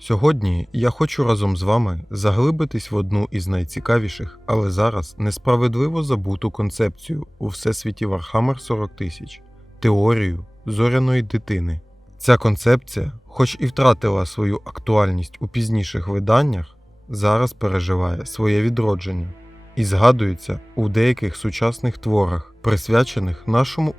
Сьогодні я хочу разом з вами заглибитись в одну із найцікавіших, але зараз несправедливо забуту концепцію у всесвіті Warhammer 40 тисяч теорію зоряної дитини. Ця концепція, хоч і втратила свою актуальність у пізніших виданнях, зараз переживає своє відродження і згадується у деяких сучасних творах, присвячених нашому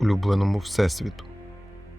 улюбленому всесвіту.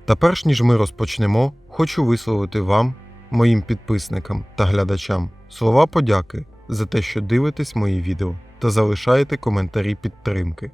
Та перш ніж ми розпочнемо, хочу висловити вам, моїм підписникам та глядачам, слова подяки за те, що дивитесь мої відео та залишаєте коментарі підтримки.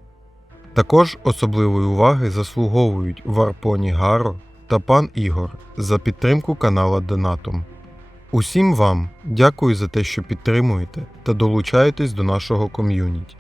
Також особливої уваги заслуговують Варпоні Гаро та пан Ігор за підтримку канала Донатом. Усім вам дякую за те, що підтримуєте та долучаєтесь до нашого ком'юніті.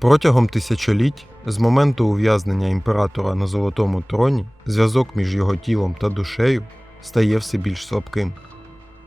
Протягом тисячоліть, з моменту ув'язнення імператора на Золотому троні, зв'язок між його тілом та душею стає все більш слабким.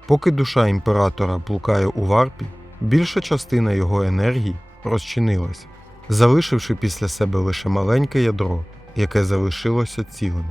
Поки душа імператора блукає у варпі, більша частина його енергії розчинилась, залишивши після себе лише маленьке ядро, яке залишилося цілим.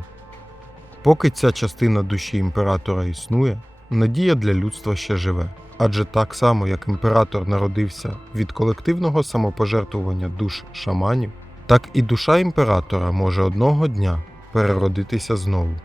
Поки ця частина душі імператора існує, надія для людства ще живе. Адже так само, як імператор народився від колективного самопожертвування душ шаманів, так і душа імператора може одного дня переродитися знову.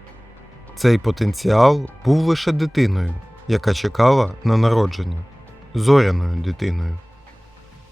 Цей потенціал був лише дитиною, яка чекала на народження, зоряною дитиною.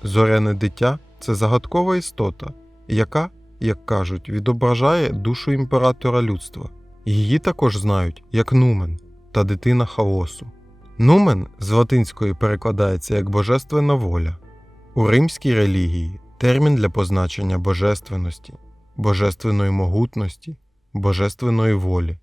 Зоряне дитя це загадкова істота, яка, як кажуть, відображає душу імператора людства. Її також знають як нумен та дитина хаосу. Нумен з латинської перекладається як божественна воля. У римській релігії термін для позначення божественності, божественної могутності, божественної волі.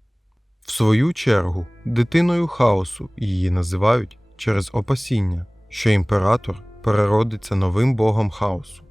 В свою чергу, дитиною хаосу її називають через опасіння, що імператор переродиться новим богом хаосу.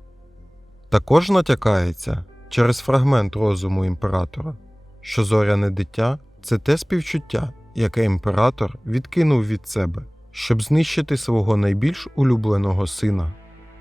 Також натякається через фрагмент розуму імператора, що зоряне дитя це те співчуття, яке імператор відкинув від себе, щоб знищити свого найбільш улюбленого сина,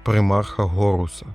примарха Горуса.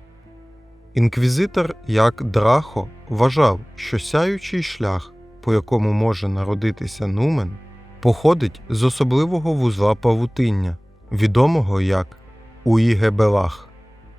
Інквізитор як Драхо вважав, що сяючий шлях, по якому може народитися нумен, походить з особливого вузла павутиння, відомого як Уігебелах,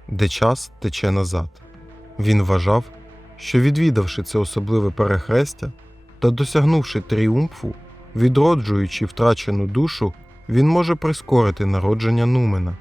де час тече назад. Він вважав, що відвідавши це особливе перехрестя та досягнувши тріумфу, відроджуючи втрачену душу, він може прискорити народження Нумена.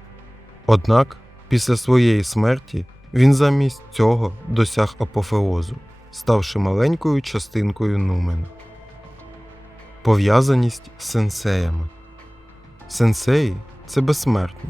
Однак, після своєї смерті він замість цього досяг апофеозу, ставши маленькою частинкою Нумена. Пов'язаність з сенсеями. Сенсеї це безсмертні,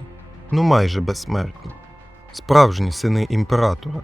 ну майже безсмертні, справжні сини імператора,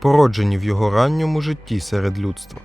породжені в його ранньому житті серед людства.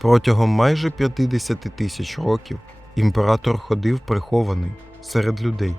Протягом майже 50 тисяч років імператор ходив прихований серед людей.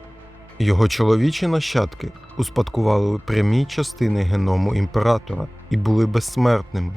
Його чоловічі нащадки успадкували прямі частини геному імператора і були безсмертними,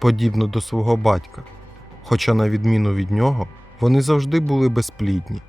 подібно до свого батька. Хоча, на відміну від нього, вони завжди були безплідні.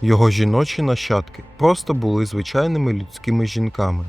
Його жіночі нащадки просто були звичайними людськими жінками,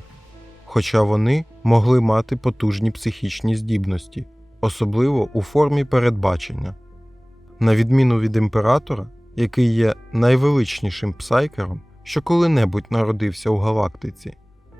хоча вони могли мати потужні психічні здібності особливо у формі передбачення. На відміну від імператора, який є найвеличнішим псайкером, що коли-небудь народився у галактиці,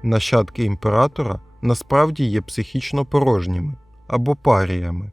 нащадки імператора насправді є психічно порожніми або паріями,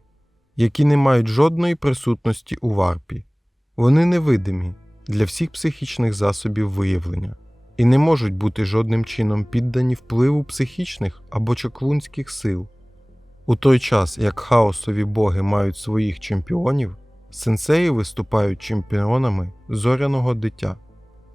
які не мають жодної присутності у варпі. Вони невидимі для всіх психічних засобів виявлення і не можуть бути жодним чином піддані впливу психічних або чаклунських сил. У той час, як хаосові боги мають своїх чемпіонів, сенсеї виступають чемпіонами зоряного дитя.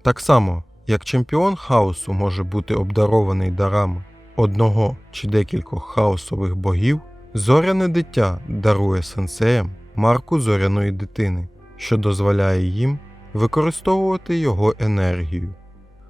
Так само, як чемпіон хаосу може бути обдарований дарами одного чи декількох хаосових богів, зоряне дитя дарує сенсеям марку зоряної дитини, що дозволяє їм використовувати його енергію.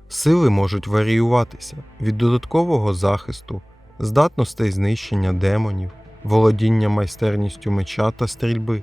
Сили можуть варіюватися від додаткового захисту здатностей знищення демонів, володіння майстерністю меча та стрільби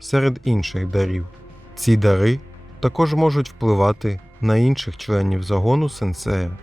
серед інших дарів. Ці дари також можуть впливати на інших членів загону сенсея.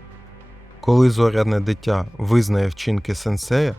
Коли зоряне дитя визнає вчинки сенсея,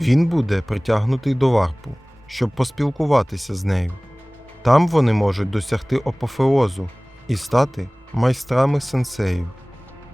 він буде притягнутий до варпу, щоб поспілкуватися з нею. Там вони можуть досягти апофеозу і стати майстрами сенсеїв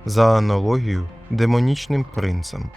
за аналогію демонічним принцам.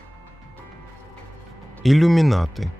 Ілюмінати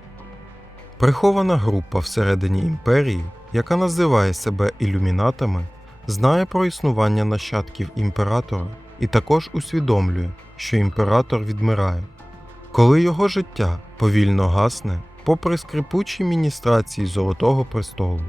Прихована група всередині імперії, яка називає себе ілюмінатами, знає про існування нащадків імператора і також усвідомлює, що імператор відмирає. Коли його життя повільно гасне, попри скрипучі міністрації Золотого престолу,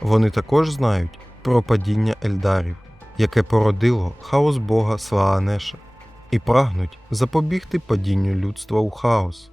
вони також знають про падіння Ельдарів, яке породило хаос бога Слаанеша, і прагнуть запобігти падінню людства у хаос.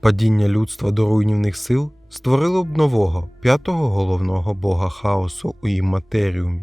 Падіння людства до руйнівних сил створило б нового п'ятого головного бога хаосу у імматеріумі,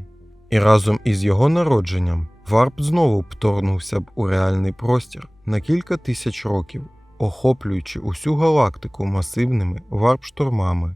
і разом із його народженням варп знову вторгнувся б у реальний простір на кілька тисяч років, охоплюючи усю галактику масивними варп-штормами.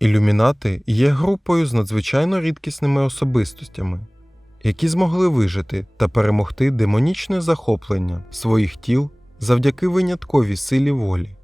Ілюмінати є групою з надзвичайно рідкісними особистостями, які змогли вижити та перемогти демонічне захоплення своїх тіл завдяки винятковій силі волі,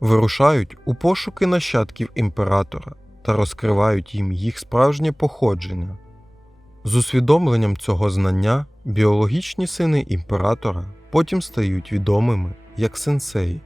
вирушають у пошуки нащадків імператора та розкривають їм їх справжнє походження. З усвідомленням цього знання біологічні сини імператора потім стають відомими як сенсеї.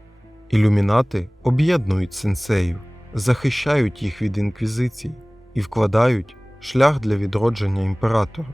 Ілюмінати об'єднують сенсеїв, захищають їх від інквізицій і вкладають шлях для відродження імператора.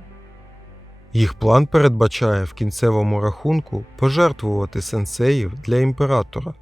Їх план передбачає в кінцевому рахунку пожертвувати сенсеїв для імператора.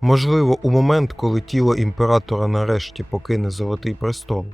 Можливо, у момент, коли тіло імператора нарешті покине Золотий престол,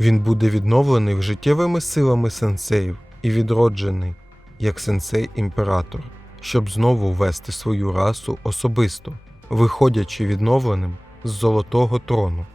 він буде відновлений життєвими силами сенсеїв і відроджений як сенсей імператор, щоб знову вести свою расу особисто, виходячи відновленим з Золотого трону.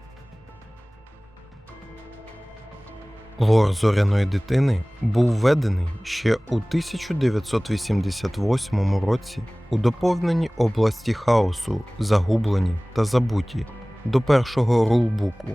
Лор зоряної дитини був введений ще у 1988 році у доповненні області хаосу, загублені та забуті до першого рулбуку,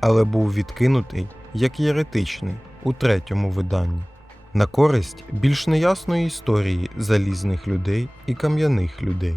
але був відкинутий як єретичний у третьому виданні на користь більш неясної історії залізних людей і кам'яних людей.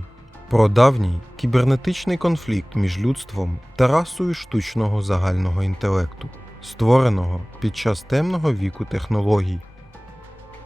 Про давній кібернетичний конфлікт між людством та расою штучного загального інтелекту створеного під час темного віку технологій.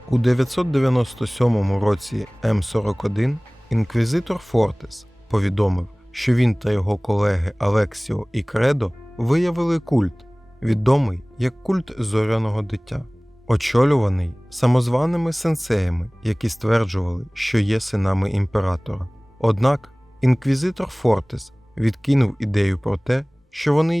У 997 році М41 інквізитор Фортес повідомив, що він та його колеги Алексіо і Кредо виявили культ, відомий як культ зоряного дитя, очолюваний самозваними сенсеями, які стверджували, що є синами імператора. Однак інквізитор Фортес відкинув ідею про те, що вони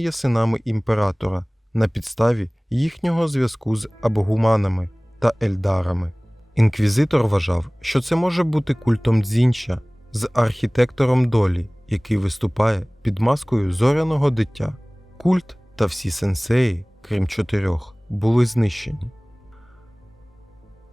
є синами імператора на підставі їхнього зв'язку з абогуманами та ельдарами. Інквізитор вважав, що це може бути культом дзінча з архітектором долі, який виступає під маскою зоряного дитя. Культ та всі сенсеї, крім чотирьох, були знищені.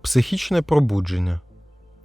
Психічне пробудження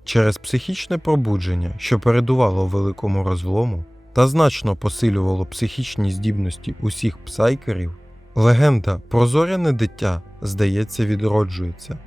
через психічне пробудження, що передувало великому розлому та значно посилювало психічні здібності усіх псайкерів, легенда про зоряне дитя, здається, відроджується.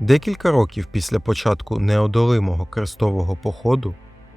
Декілька років після початку неодолимого крестового походу,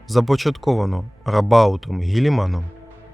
започатковано Рабаутом Гіліманом,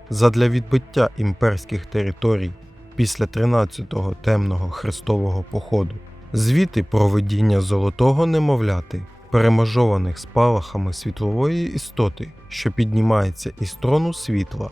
задля відбиття імперських територій після 13-го темного хрестового походу, звіти про видіння золотого немовляти, переможованих спалахами світлової істоти, що піднімається із трону світла,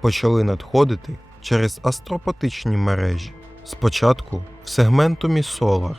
почали надходити через астропатичні мережі. Спочатку в сегментумі Solar.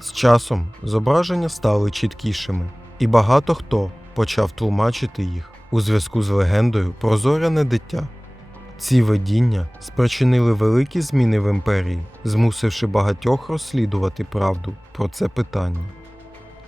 З часом зображення стали чіткішими, і багато хто почав тлумачити їх у зв'язку з легендою про зоряне дитя. Ці видіння спричинили великі зміни в імперії, змусивши багатьох розслідувати правду про це питання.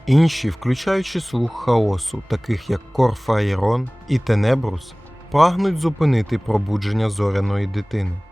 Інші, включаючи слух хаосу, таких як Корфаєрон і Тенебрус, прагнуть зупинити пробудження зоряної дитини.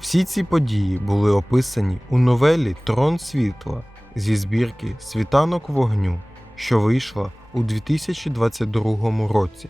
Всі ці події були описані у новелі Трон світла зі збірки Світанок вогню, що вийшла у 2022 році.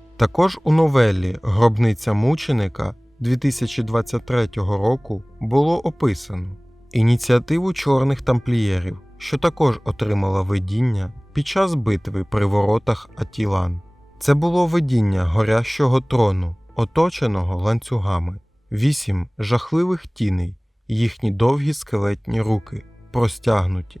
Також у новелі Гробниця мученика 2023 року було описано ініціативу чорних тамплієрів, що також отримала видіння під час битви при воротах Атілан. Це було видіння горящого трону, оточеного ланцюгами, вісім жахливих тіней, їхні довгі скелетні руки, простягнуті,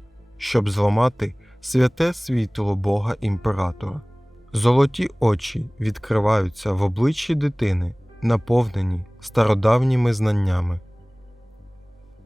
щоб зламати святе світло Бога імператора. Золоті очі відкриваються в обличчі дитини, наповнені стародавніми знаннями.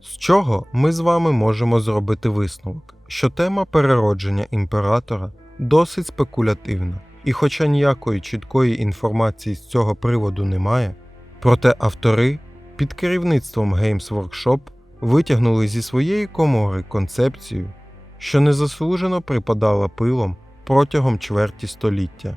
З чого ми з вами можемо зробити висновок, що тема переродження імператора досить спекулятивна, і хоча ніякої чіткої інформації з цього приводу немає, проте автори під керівництвом Games Workshop витягнули зі своєї комори концепцію, що незаслужено припадала пилом протягом чверті століття.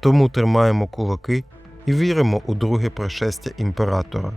Тому тримаємо кулаки і віримо у друге пришестя імператора.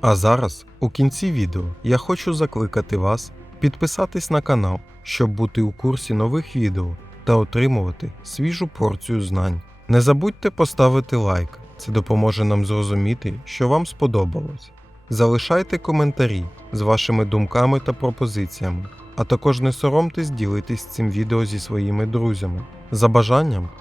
А зараз, у кінці відео, я хочу закликати вас підписатись на канал, щоб бути у курсі нових відео та отримувати свіжу порцію знань. Не забудьте поставити лайк, це допоможе нам зрозуміти, що вам сподобалось. Залишайте коментарі з вашими думками та пропозиціями, а також не соромтесь ділитись цим відео зі своїми друзями. За бажанням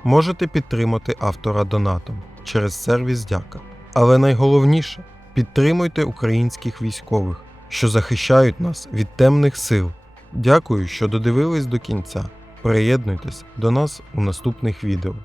можете підтримати автора донатом через сервіс Дяка. Але найголовніше підтримуйте українських військових, що захищають нас від темних сил. Дякую, що додивились до кінця. Приєднуйтесь до нас у наступних відео.